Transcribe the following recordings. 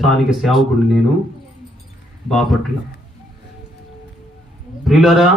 స్థానిక సేవకుడు నేను బాపట్ల. ప్రియులరా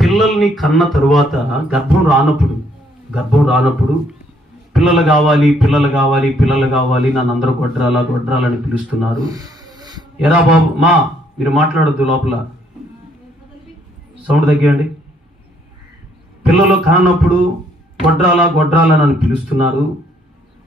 పిల్లల్ని కన్న తరువాత గర్భం రానప్పుడు గర్భం రానప్పుడు పిల్లలు కావాలి పిల్లలు కావాలి పిల్లలు కావాలి నన్ను అందరూ గొడ్రాల గొడ్రాలని పిలుస్తున్నారు. ఎరా బాబు మా మీరు మాట్లాడొద్దు లోపల. సౌండ్ తగ్గియండి. పిల్లలు కానప్పుడు గొడ్రాల గొడ్రాలా నన్ను పిలుస్తున్నారు.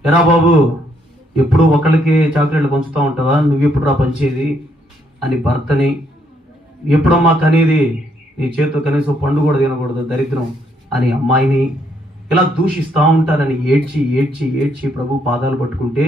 ఎరా బాబు ఎప్పుడు ఒకరికి చాక్లెట్లు పంచుతూ ఉంటావా? నువ్వు ఎప్పుడు రా పంచేది? అని భర్తని ఎప్పుడమ్మా కనేది? నీ చేతితో కనీసం పండు కూడా తినకూడదు దరిద్రం అని అమ్మాయిని ఇలా దూషిస్తూ ఉంటారని ఏడ్చి ఏడ్చి ఏడ్చి ప్రభు పాదాలు పట్టుకుంటే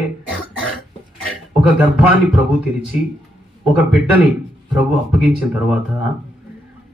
ఒక గర్భాన్ని ప్రభు తెరిచి ఒక బిడ్డని ప్రభు అప్పగించిన తర్వాత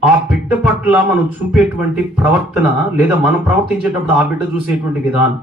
ఆ బిడ్డ పట్ల మనం చూపేటువంటి ప్రవర్తన లేదా మనం ప్రవర్తించేటప్పుడు ఆ బిడ్డ చూసేటువంటి విధానం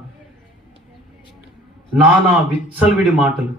నానా విచ్చలవిడి మాటలు.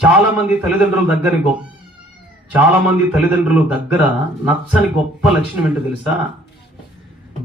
చాలామంది తల్లిదండ్రుల దగ్గర గొప్ప చాలామంది తల్లిదండ్రుల దగ్గర నచ్చని గొప్ప లక్షణం ఏంటో తెలుసా?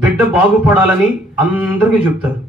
బిడ్డ బాగుపడాలని అందరికీ చెప్తారు.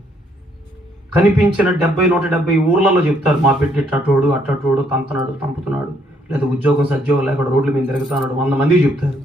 కనిపించిన డెబ్బై నూట డెబ్బై ఊర్లలో చెప్తారు మా బిడ్డ ఇట్టటోడు అట్టటోడు తంతనాడు తంపుతున్నాడు లేదా ఉద్యోగం సద్యోగం లేకుండా రోడ్ల మీద తిరుగుతున్నాడు వంద మంది చెప్తారు.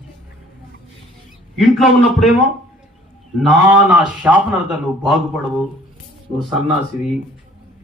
ఇంట్లో ఉన్నప్పుడేమో నా నా శాపనర్థ నువ్వు బాగుపడవు నువ్వు సన్నాసివి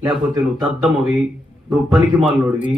లేకపోతే నువ్వు తద్దమవి నువ్వు పనికి మాలినోడివి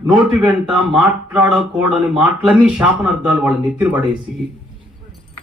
నోటి వెంట మాట్లాడకూడని మాటలన్నీ శాపనార్థాలు వాళ్ళ నెత్తిని పడేసి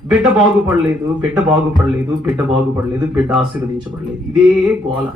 బిడ్డ బాగుపడలేదు బిడ్డ బాగుపడలేదు బిడ్డ బాగుపడలేదు బిడ్డ ఆశీర్వదించబడలేదు. ఇదే గోల.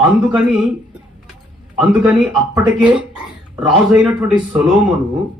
అందుకని అందుకని అప్పటికే రాజు అయినటువంటి సొలోమను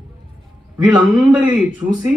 వీళ్ళందరి చూసి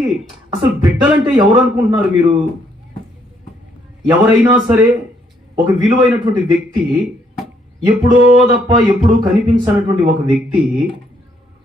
అసలు బిడ్డలంటే ఎవరు అనుకుంటున్నారు మీరు? ఎవరైనా సరే ఒక విలువైనటువంటి వ్యక్తి ఎప్పుడో తప్ప ఎప్పుడూ కనిపించనటువంటి ఒక వ్యక్తి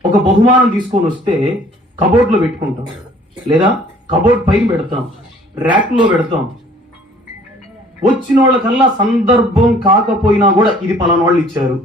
ఒక బహుమానం తీసుకొని వస్తే కబోర్డ్లో పెట్టుకుంటాం. లేదా కబోర్డ్ పైన పెడతాం. ర్యాక్లో పెడతాం. వచ్చిన వాళ్ళకల్లా సందర్భం కాకపోయినా కూడా ఇది పలానా వాళ్ళు ఇచ్చారు.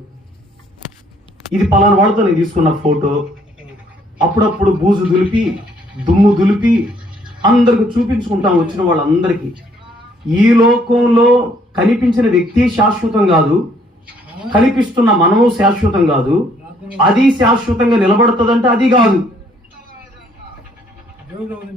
ఇది పలానా వాళ్ళతో నేను తీసుకున్న ఫోటో. అప్పుడప్పుడు బూజు దులిపి దుమ్ము దులిపి అందరికి చూపించుకుంటాం వచ్చిన వాళ్ళందరికీ. ఈ లోకంలో కనిపించిన వ్యక్తి శాశ్వతం కాదు. కనిపిస్తున్న మనము శాశ్వతం కాదు. అది శాశ్వతంగా నిలబడుతుందంటే అది కాదు.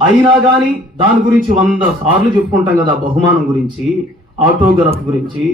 అయినా కానీ దాని గురించి వంద సార్లు చెప్పుకుంటాం కదా బహుమానం గురించి ఆటోగ్రాఫ్ గురించి.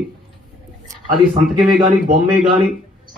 అది సంతకమే కానీ బొమ్మే కానీ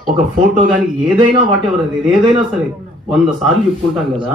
ఒక ఫోటో కానీ ఏదైనా వాటెవర్ అది ఏదైనా సరే వంద సార్లు చెప్పుకుంటాం కదా.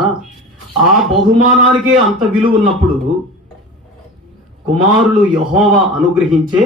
ఆ బహుమానానికే అంత విలువ ఉన్నప్పుడు కుమారులు యహోవా అనుగ్రహించే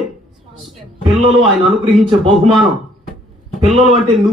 పిల్లలు ఆయన అనుగ్రహించే బహుమానం. పిల్లలు అంటే నువ్వు